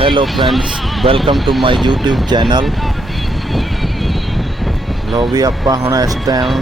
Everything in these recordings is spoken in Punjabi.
Hello friends welcome to my YouTube channel ਲੋ ਵੀ ਆਪਾਂ ਹੁਣ ਇਸ ਟਾਈਮ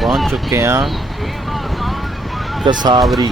ਪਹੁੰਚ ਚੁੱਕੇ ਹਾਂ ਕਸਾਵਰੀ।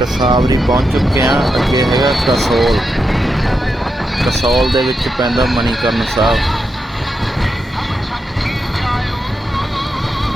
ਕਸਾਵਰੀ ਪਹੁੰਚ ਚੁੱਕੇ ਹਾਂ, ਅੱਗੇ ਹੈਗਾ ਕਸੋਲ। ਕਸੋਲ ਦੇ ਵਿੱਚ ਪੈਂਦਾ ਮਣੀਕਰਨ ਸਾਹਿਬ।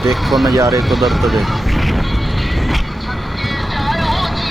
ਦੇਖੋ ਨਜ਼ਾਰੇ ਕੁਦਰਤ ਦੇ।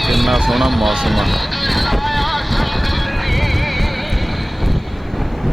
ਕਿੰਨਾ ਸੋਹਣਾ ਮੌਸਮ ਆ।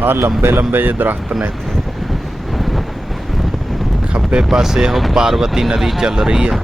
ਆ ਲੰਬੇ ਲੰਬੇ ਜੇ ਦਰਖਤ ਨੇ ਇੱਥੇ। ਖੱਬੇ ਪਾਸੇ ਉਹ ਪਾਰਵਤੀ ਨਦੀ ਚੱਲ ਰਹੀ ਆ।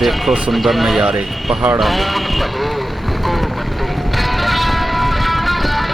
ਦੇਖੋ ਸੁੰਦਰ ਨਜ਼ਾਰੇ, ਪਹਾੜਾਂ ਦੇ।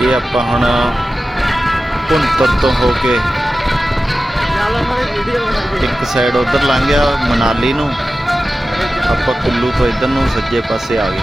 ਇਹ ਆਪਾਂ ਹੁਣ ਭੁੰਤਰ ਤੋਂ ਹੋ ਕੇ ਇੱਕ ਸਾਈਡ ਉਧਰ ਲੰਘ ਗਿਆ ਮਨਾਲੀ ਨੂੰ। ਆਪਾਂ ਕੁੱਲੂ ਤੋਂ ਇਧਰ ਨੂੰ ਸੱਜੇ ਪਾਸੇ ਆ ਗਏ।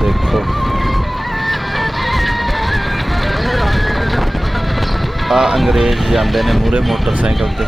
ਦੇਖੋ। ਆ ਅੰਗਰੇਜ਼ ਜਾਂਦੇ ਨੇ ਮੂਰੇ ਮੋਟਰਸਾਈਕਲ ਤੇ।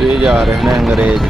ਇਹ ਜਾ ਰਹੇ ਨੇ ਅੰਗਰੇਜ਼।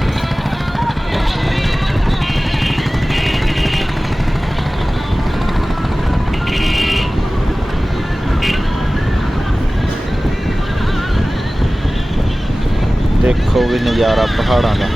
ਦੇਖੋ ਵੀ ਨਜ਼ਾਰਾ ਪਹਾੜਾਂ ਦਾ।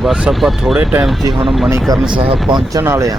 ਬਸ ਆਪਾਂ ਥੋੜੇ ਟਾਈਮ 'ਚ ਹੁਣ ਮਣੀਕਰਨ ਸਾਹਿਬ ਪਹੁੰਚਣ ਵਾਲੇ ਆ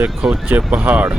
ਦੇਖੋ ਉੱਚੇ ਪਹਾੜ।